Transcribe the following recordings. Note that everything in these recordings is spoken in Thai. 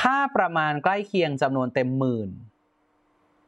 ค่าประมาณใกล้เคียงจำนวนเต็มหมื่น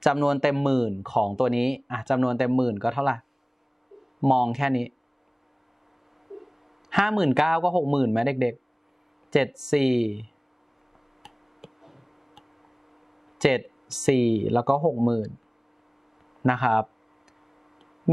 จำนวนเต็มหมื่นของตัวนี้อะจำนวนเต็มหมื่นก็เท่าไหร่มองแค่นี้ห้าหมื่นเก้าก็หกหมื่นไหมเด็กๆเจ็ดสี่เจ็ดสี่แล้วก็หกหมื่นนะครับ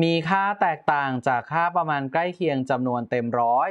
มีค่าแตกต่างจากค่าประมาณใกล้เคียงจำนวนเต็มร้อย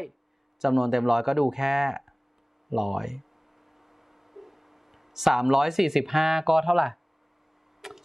จำนวนเต็มร้อยก็ดูแค่ร้อย สามร้อยสี่สิบห้าก็เท่าไหร่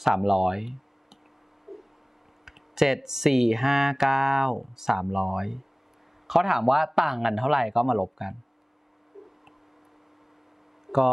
สามร้อยเจ็ดสี่ห้าเก้าสามร้อยเขาถามว่าต่างกันเท่าไหร่ก็มาลบกัน ก็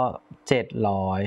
เจ็ดร้อย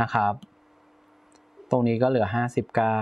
นะครับ ตรงนี้ก็เหลือห้าสิบเก้า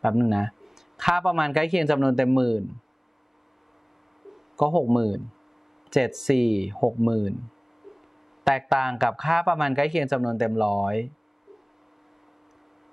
แป๊บนึงนะ ค่าประมาณใกล้เคียงจำนวนเต็มหมื่น ก็หกหมื่น เจ็ดสี่หกหมื่นแตกต่างกับค่าประมาณใกล้เคียงจำนวนเต็มร้อย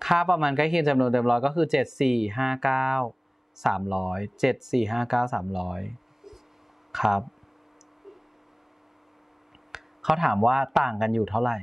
ค่าประมาณใกล้เคียงจำนวนเต็มร้อยก็คือเจ็ดสี่ห้าเก้าสามร้อยเจ็ดสี่ห้าเก้าสามร้อยครับเขาถามว่าต่างกันอยู่เท่าไหร่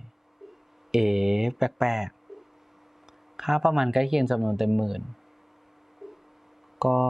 เอ๋แปลกๆค่าประมาณใกล้เคียงจำนวนเต็มหมื่น ก็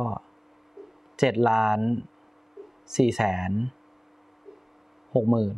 เจ็ดล้านสี่แสน หกหมื่น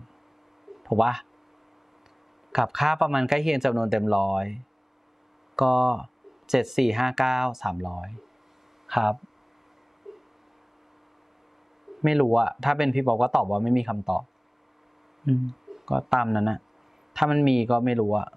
ถูกปะกับค่าประมาณใกล้เคียงจำนวนเต็มร้อยก็เจ็ดสี่ห้าเก้าสามร้อยครับ ไม่รู้อะถ้าเป็นพี่บอกก็ตอบว่าไม่มีคำตอบ อืม ก็ตามนั้นนะถ้ามันมีก็ไม่รู้อะ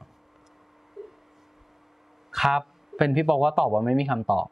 ครับ เป็นพี่บอกว่าตอบว่าไม่มีคำตอบ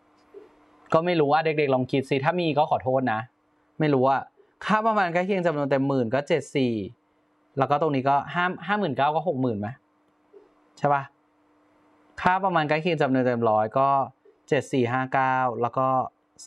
ก็ไม่รู้ว่าเด็กๆลองคิดสิถ้ามีก็ขอโทษนะ ไม่รู้ว่า ค่าประมาณใกล้เคียงจำนวนเต็มหมื่นก็เจ็ดสี่แล้วก็ตรงนี้ก็ห้าห้าหมื่นเก้าก็หกหมื่นไหมใช่ปะค่าประมาณใกล้เคียงจำนวนเต็มร้อยก็เจ็ดสี่ห้าเก้าแล้วก็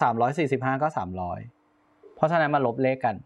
สามร้อยสี่สิบห้าก็สามร้อยเพราะฉะนั้นมาลบเลขกัน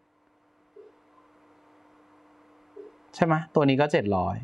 ใช่ไหมตัวนี้ก็เจ็ดร้อย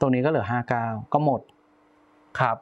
ตรงนี้ก็เหลือห้าเก้าก็หมดครับ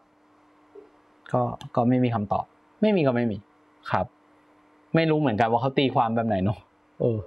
ก็ก็ไม่มีคำตอบ ไม่มีก็ไม่มีครับ ไม่รู้เหมือนกันว่าเขาตีความแบบไหนเนาะ เออ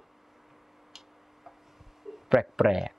แปลกแปลก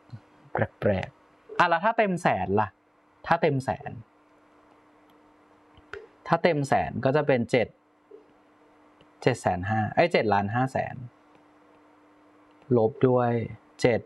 แปลกแปลกอะแล้วถ้าเต็มแสนล่ะ ถ้าเต็มแสน ถ้าเต็มแสนก็จะเป็นเจ็ดเจ็ดแสนห้าไอ้เจ็ดล้านห้าแสนลบด้วยเจ็ด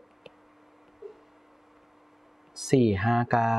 สี่ห้าเก้า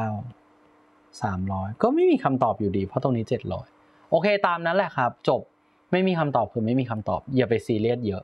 สามร้อยก็ไม่มีคำตอบอยู่ดี เพราะตรงนี้เจ็ดร้อยโอเคตามนั้นแหละครับ จบไม่มีคำตอบคือไม่มีคำตอบ อย่าไปซีเรียสเยอะ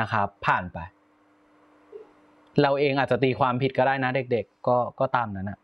นะครับผ่านไป เราเองอาจจะตีความผิดก็ได้นะเด็ก ๆ ก็ก็ตามนั้นนะ